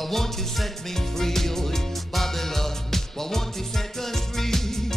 Why won't you set me free, oh, Babylon? Why won't you set us free?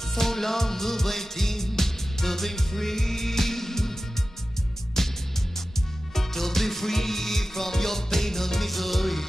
So long we're waiting to be free. To be free from your pain and misery.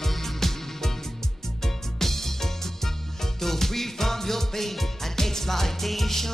To free from your pain and exploitation.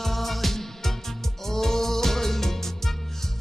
Oh,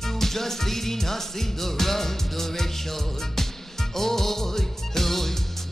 you just leading us in the wrong direction.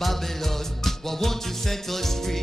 Babylon, why won't you set us free?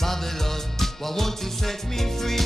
Babylon, why won't you set me free?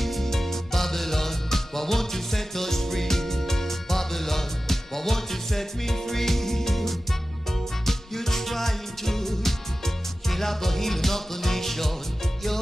Babylon, why won't you set us free? Babylon, why won't you set me free? You're trying to kill out the healing of the nation, yo.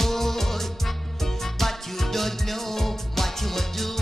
But you don't know what you are doing,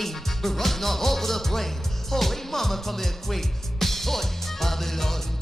cocaine, we're running all over the brain. Holy mama, come here quick. Oh, Babylon,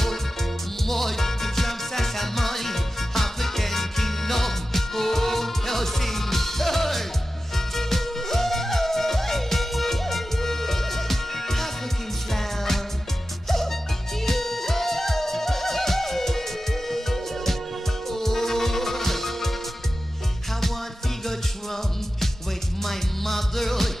with my mother.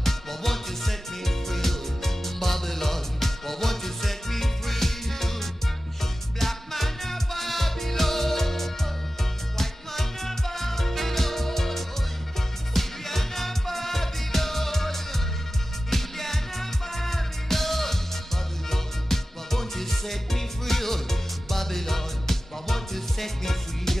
Why set me free?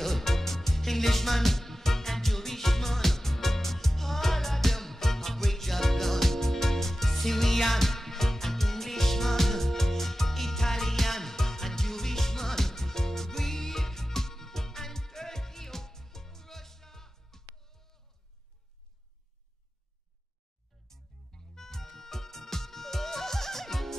Englishman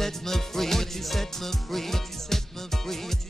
set me free? You set me free? You set me free?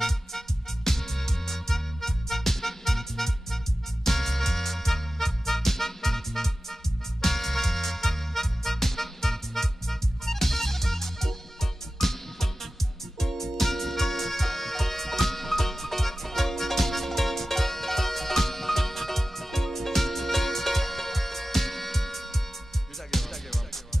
right.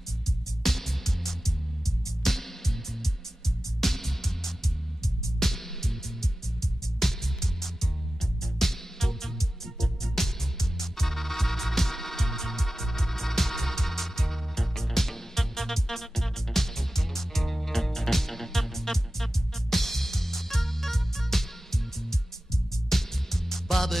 Babylon.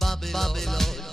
Babylon. Babylon.